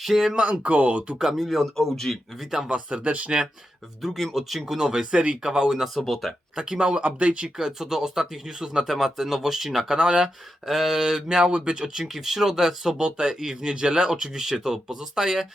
Siemanko, tu Kamilion OG. Witam Was serdecznie w drugim odcinku nowej serii Kawały na sobotę. Taki mały update'cik co do ostatnich newsów na temat nowości na kanale. E, miały być odcinki w środę, w sobotę i w niedzielę. Oczywiście to pozostaje. E,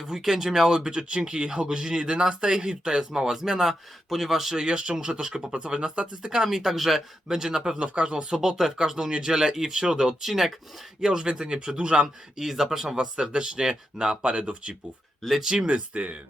w weekendzie miały być odcinki o godzinie 11 i tutaj jest mała zmiana, ponieważ jeszcze muszę troszkę popracować nad statystykami, także będzie na pewno w każdą sobotę, w każdą niedzielę i w środę odcinek. Ja już więcej nie przedłużam i zapraszam Was serdecznie na parę dowcipów. Lecimy z tym!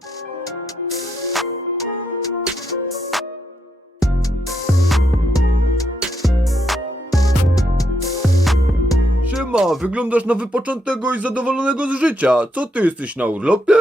Siema, wyglądasz na wypoczętego i zadowolonego z życia. Co ty jesteś na urlopie?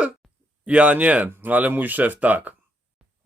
Ja nie, ale mój szef tak.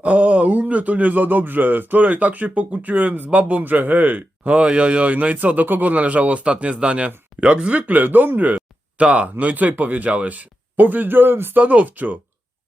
A, u mnie to nie za dobrze. Wczoraj tak się pokłóciłem z babą, że hej. Oj, oj, oj, no i co, do kogo należało ostatnie zdanie? Jak zwykle, do mnie. Ta, no i co jej powiedziałeś? Powiedziałem stanowczo.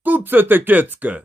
Kup se tę kieckę.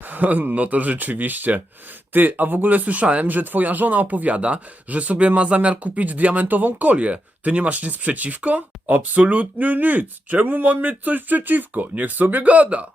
No to rzeczywiście. Ty, a w ogóle słyszałem, że twoja żona opowiada, że sobie ma zamiar kupić diamentową kolię. Ty nie masz nic przeciwko? Absolutnie nic. Czemu mam mieć coś przeciwko? Niech sobie gada.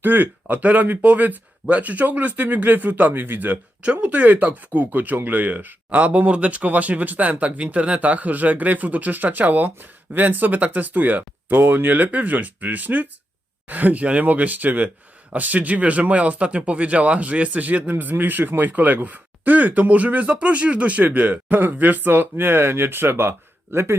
Ty, a teraz mi powiedz, bo ja cię ciągle z tymi grejpfrutami widzę. Czemu ty jej tak w kółko ciągle jesz? A, bo mordeczko właśnie wyczytałem tak w internetach, że grejpfrut oczyszcza ciało, więc sobie tak testuję. To nie lepiej wziąć prysznic? Ja nie mogę z ciebie. Aż się dziwię, że moja ostatnio powiedziała, że jesteś jednym z milszych moich kolegów. Ty, to może mnie zaprosisz do siebie. Wiesz co? Nie, nie trzeba. Lepiej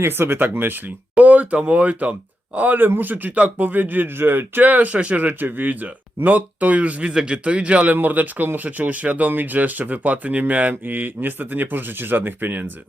niech sobie tak myśli. Oj tam, oj tam. Ale muszę ci tak powiedzieć, że cieszę się, że cię widzę. No to już widzę gdzie to idzie, ale mordeczko muszę cię uświadomić, że jeszcze wypłaty nie miałem i niestety nie pożyczę ci żadnych pieniędzy.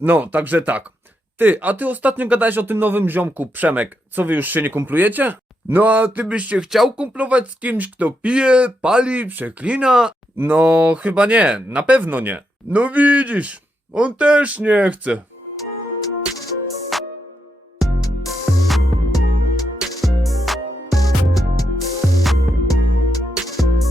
No, także tak. Ty, a ty ostatnio gadałeś o tym nowym ziomku, Przemek. Co wy już się nie kumplujecie? No a ty byś się chciał kumplować z kimś, kto pije, pali, przeklina? No, chyba nie, na pewno nie. No widzisz, on też nie chce.